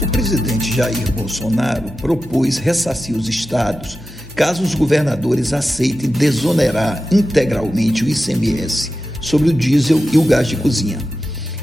O presidente Jair Bolsonaro propôs ressarcir os estados caso os governadores aceitem desonerar integralmente o ICMS sobre o diesel e o gás de cozinha.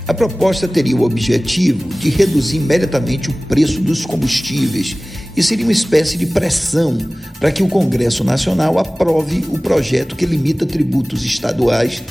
A proposta teria o objetivo de reduzir imediatamente o preço dos combustíveis e seria uma espécie de pressão para que o Congresso Nacional aprove o projeto que limita tributos estaduais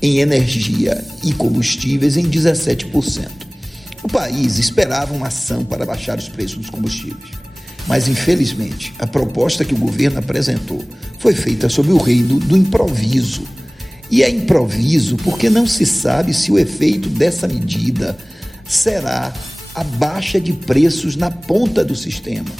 em energia e combustíveis em 17%. O país esperava uma ação para baixar os preços dos combustíveis. Mas, infelizmente, a proposta que o governo apresentou foi feita sob o reino do improviso. E é improviso porque não se sabe se o efeito dessa medida será a baixa de preços na ponta do sistema.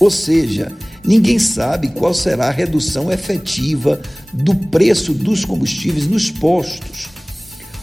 Ou seja, ninguém sabe qual será a redução efetiva do preço dos combustíveis nos postos.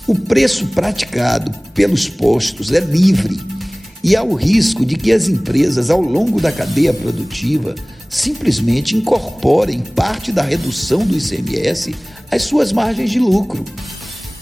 O preço praticado pelos postos é livre e há o risco de que as empresas, ao longo da cadeia produtiva, simplesmente incorporem parte da redução do ICMS às suas margens de lucro.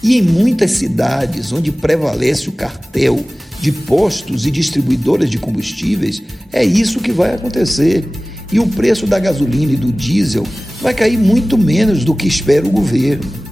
E em muitas cidades onde prevalece o cartel de postos e distribuidoras de combustíveis, é isso que vai acontecer. E o preço da gasolina e do diesel vai cair muito menos do que espera o governo.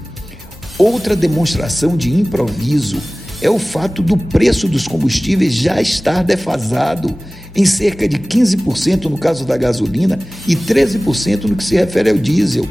Outra demonstração de improviso é o fato do preço dos combustíveis já estar defasado em cerca de 15% no caso da gasolina e 13% no que se refere ao diesel.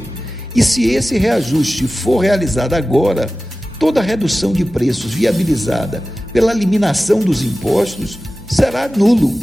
E se esse reajuste for realizado agora, toda a redução de preços viabilizada pela eliminação dos impostos será nulo.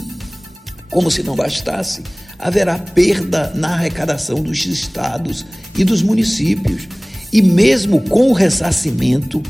Como se não bastasse, haverá perda na arrecadação dos estados e dos municípios e mesmo com o ressarcimento,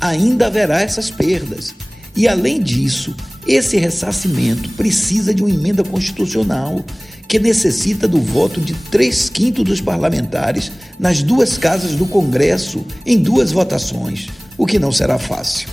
ainda haverá essas perdas. E além disso, esse ressarcimento precisa de uma emenda constitucional que necessita do voto de três quintos dos parlamentares nas duas casas do Congresso em duas votações, o que não será fácil.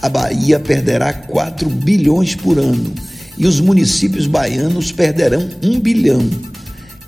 A Bahia perderá 4 bilhões por ano e os municípios baianos perderão 1 bilhão.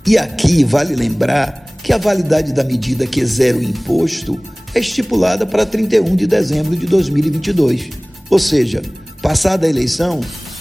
E aqui vale lembrar que a validade da medida que zera o imposto é estipulada para 31 de dezembro de 2022. Ou seja, passada a eleição,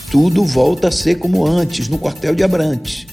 tudo volta a ser como antes, no quartel de Abrantes.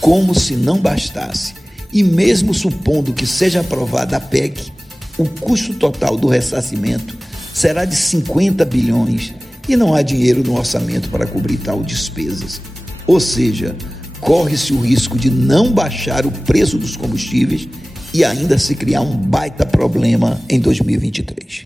Como se não bastasse. E mesmo supondo que seja aprovada a PEC, o custo total do ressarcimento será de 50 bilhões e não há dinheiro no orçamento para cobrir tal despesas. Ou seja, corre-se o risco de não baixar o preço dos combustíveis e ainda se criar um baita problema em 2023.